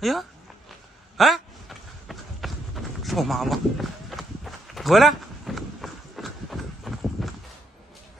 哎呀，哎，是我妈吗？回来。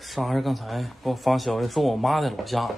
莎莎刚才给我发消息说我妈在楼下，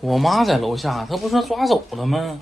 我妈在楼下，她不是抓走了吗？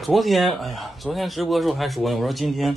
昨天，哎呀，昨天直播的时候还说呢，我说今天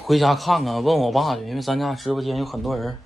回家看看，问我爸去，因为咱家直播间有很多人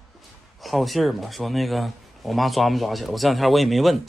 好信儿嘛，说那个我妈抓没抓起来。我这两天我也没问。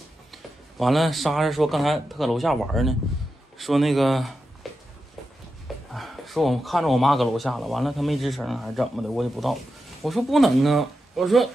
完了，莎莎说刚才她搁楼下玩呢，说那个，说我看着我妈搁楼下了，完了她没吱声还是怎么的，我也不知道。我说不能啊，我说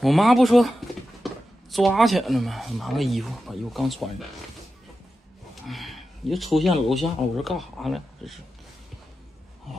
我妈不说抓起来了吗？拿个衣服把衣服刚穿上，你就出现楼下了，我说干啥呢？这是，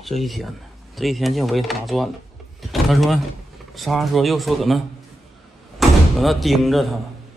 这一天呢，这一天净围他转了。他说，莎莎说又说搁那搁那盯着他，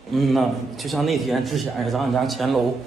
嗯呐，就像那天之前似的，咱家前楼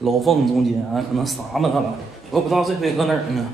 楼缝中间，可能撒么他了，我不知道这回搁哪儿呢，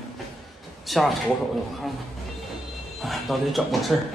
下瞅瞅去，我看看。哎，到底怎么回事？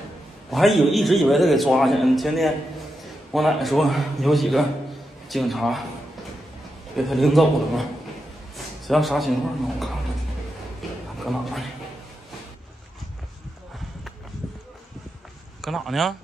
我还以为一直以为他给抓去了。前天我奶奶说有几个警察给他领走了嘛，知道啥情况呢？我看看，搁哪呢？搁哪呢？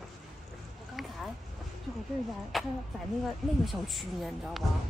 这边，他在那个那个小区呢，你知道吧？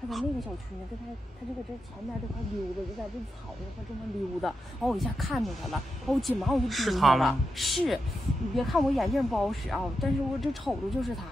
他在那个小区呢，跟他他就搁这前面这块溜达，就在这草这块这么溜达。完我一下看着他了，完我紧忙我就盯他了。是，你别看我眼镜不好使啊，但是我这瞅着就是他，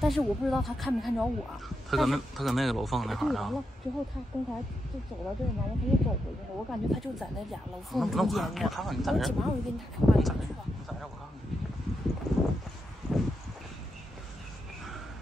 但是我不知道他看没看着我。他搁那他搁那个楼缝那块儿完了之后，他刚才就走到这儿，完了他又走回去了。我感觉他就在那俩楼缝中间呢。我紧忙我就给你打电话，你去吧。你在这我看看。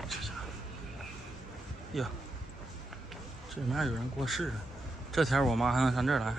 这家伙，呀，这面有人过世了。这天我妈还能上这儿来。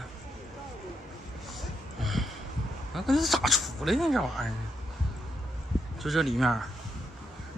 那这咋出来呢？这玩意儿，就这里面，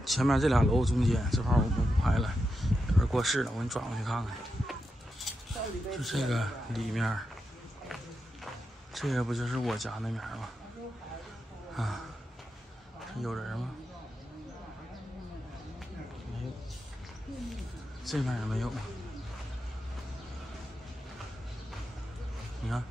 前面这俩楼中间这块我不拍了，有人过世了，我给你转过去看看。就这个里面，这个不就是我家那面吗？啊，这有人吗？没有，这面也没有。你看。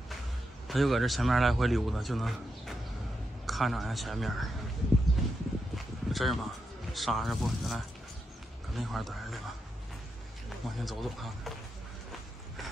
他就搁这前面来回溜达，就能看着俺前面。这儿吗？莎莎不，原来搁那块待着呢。往前走走看看，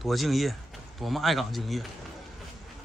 多敬业，多么爱岗敬业。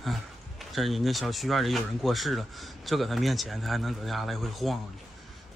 嗯，这人家小区院里有人过世了，就搁他面前，他还能搁家来回晃悠，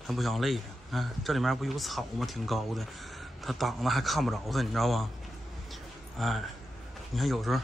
他不想累的。嗯，这里面不有草吗？挺高的，他挡着还看不着他，你知道吧？哎，你看有时候。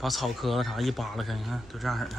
把草棵子啥一扒拉开，你看就这样式的，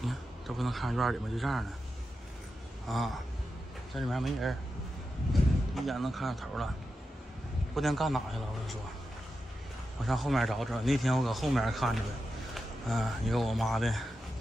你看这不能看院里吗？就这样的，啊，这里面没人，一眼能看着头了，不定干哪去了。我跟你说，我上后面找找。那天我搁后面看着的，嗯，一个我妈的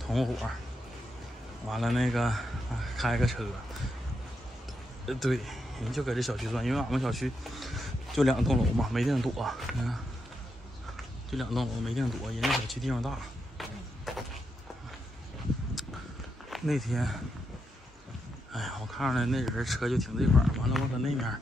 同伙，完了那个开个车，对，人就搁这小区转，因为俺们小区就两栋楼嘛，没地方躲，你看。这两栋楼没地方躲，人家小区地方大。那天，哎呀，我看着那人车就停这块儿，完了我搁那面，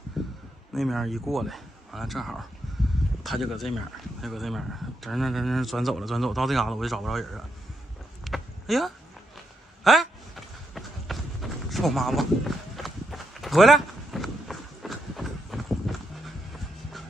那面一过来，完了正好，他就搁这面，他就搁这面，整整整整转走了，转走到这嘎达我就找不着人了。哎呀，哎，是我妈吗？回来。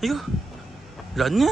哎呦，人呢？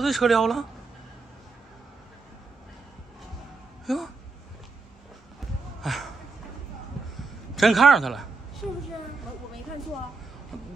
说这车撩了，哎呦，哎，真看上他了，是不是？我我没看错啊。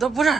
那不是，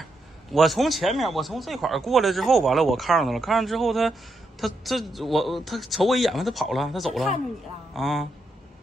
我从前面，我从这块过来之后，完了我看上他了，看上之后他，他这我他瞅我一眼，他跑了，他走了。看着你了啊？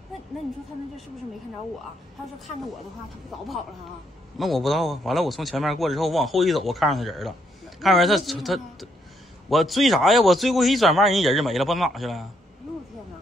那那你说他那这是不是没看着我？他要是看着我的话，他不早跑了啊？那我不知道啊。完了，我从前面过来之后，我往后一走，我看上他人了，看着他他他。我追啥呀？我追过去一转弯，人人就没了，不知道哪去了。呦天哪！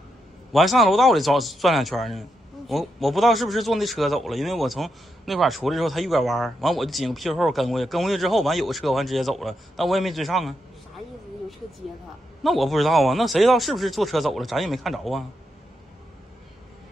我还上楼道里转转两圈呢。我我不知道是不是坐那车走了，因为我从那块出来之后，他一拐弯，完我就紧个屁股后跟过去，跟过去之后，完有个车，完直接走了，但我也没追上啊。啥意思？有车接他？那我不知道啊，那谁知道是不是坐车走了？咱也没看着啊。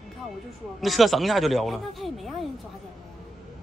你看，我就说，那车噌一下就撩了。那他也没让人抓起来。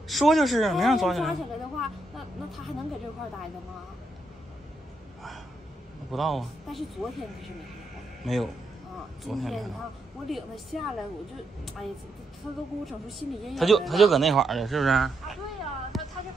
说就是没让让抓起来抓，起来的话，那那他还能搁这块儿待着吗？不知道啊，但是昨天他是没看到。没有。啊，昨今天你看我领他下来，我就，哎呀，他他都给我整出心理阴影他就他就搁那块儿了，是不是？啊，对呀、他他就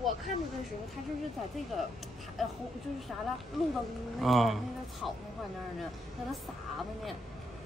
我看着的时候，他就是在这个呃红就是啥了，路灯那个、嗯那个草那块那儿呢，在那撒着呢，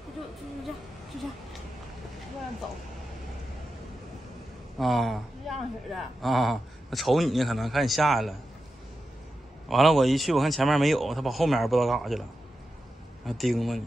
他就就是这样，就这样，这样走，啊就这样式的。啊，他瞅你呢，可能看你下来了。完了，我一去，我看前面没有，他跑后面不知道干啥去了，还盯着你。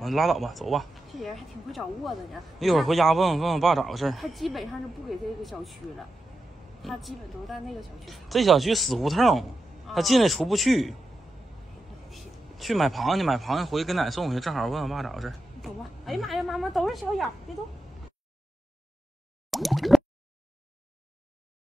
完了拉倒吧，走吧。这人还挺会找窝子呢。一会儿回家问问问我爸咋回事。他基本上就不给这个小区了，他基本都在那个小区。这小区死胡同，他进来出不去。天去买螃蟹，买螃蟹回去给奶送回去，正好问我爸咋回事。走吧。哎呀妈呀，妈妈都是小眼儿，别动。